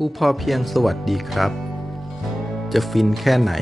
ผู้พอเพียงสวัสดีครับ จะฟินแค่ไหน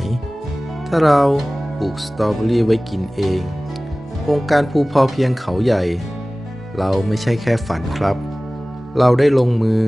ถ้าเราปลูกสตรอเบอรี่ไว้กินเอง โครงการภูพอเพียงเขาใหญ่ เราไม่ใช่แค่ฝันครับ เราได้ลงมือ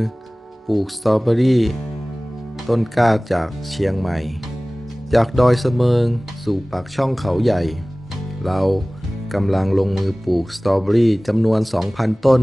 ปลูกสตรอเบอรี่ ต้นกล้าจากเชียงใหม่ จากดอยเสมิงสู่ปากช่องเขาใหญ่ เรากำลังลงมือปลูกสตรอเบอรี่จำนวน 2,000 ต้น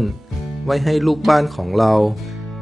ไว้ให้ลูกบ้านของเรา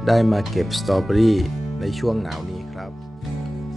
ได้มาเก็บสตรอเบอรี่ในช่วงหนาวนี้ครับ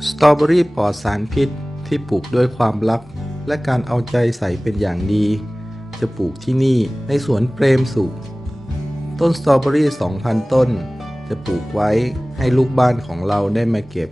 สตรอเบอรี่ปลอดสารพิษที่ปลูกด้วยความรัก และการเอาใจใส่เป็นอย่างดี จะปลูกที่นี่ในสวนเปรมสุข ต้นสตรอเบอรี่ 2,000 ต้น จะปลูกไว้ให้ลูกบ้านของเราได้มาเก็บ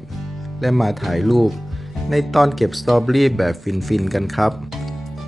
และมาถ่ายรูป ในตอนเก็บสตรอเบอรี่แบบฟินๆกันครับ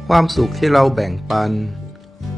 ความสุขที่เราแบ่งปัน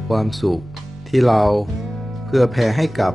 ความสุขที่เราเพื่อแผ่ให้กับ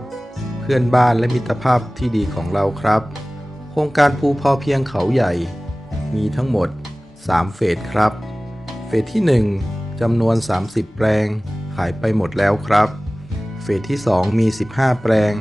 เพื่อนบ้านและมิตรภาพที่ดีของเราครับ โครงการภูพอเพียงเขาใหญ่ มีทั้งหมด 3 เฟสครับ เฟสที่ 1จำนวน 30 แปลง ขายไปหมดแล้วครับ เฟสที่ 2 มี 15 แปลง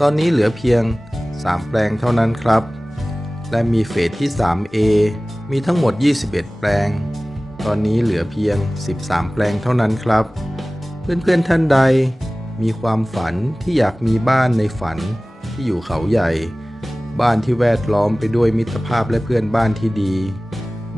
ตอนนี้เหลือเพียง 3 แปลงเท่านั้นครับ และมีเฟสที่ 3A มีทั้งหมด 21 แปลง ตอนนี้เหลือเพียง 13 แปลงเท่านั้นครับ เพื่อนๆท่านใด มีความฝันที่อยากมีบ้านในฝันที่อยู่เขาใหญ่ บ้านที่แวดล้อมไปด้วยมิตรภาพและเพื่อนบ้านที่ดี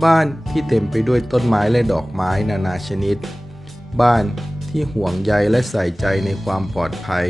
บ้านที่เต็มไปด้วยต้นไม้และดอกไม้นานาชนิด บ้านที่ห่วงใยและใส่ใจในความปลอดภัย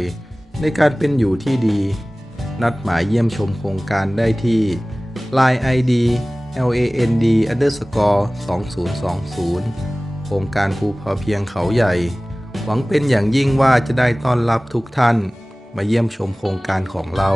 ในการเป็นอยู่ที่ดี นัดหมายเยี่ยมชมโครงการได้ที่ Line ID land underscore 2020 โครงการภูพอเพียงเขาใหญ่ หวังเป็นอย่างยิ่งว่าจะได้ต้อนรับทุกท่าน มาเยี่ยมชมโครงการของเรา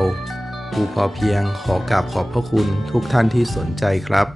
ภูพอเพียงขอกราบขอบพระคุณทุกท่านที่สนใจครับ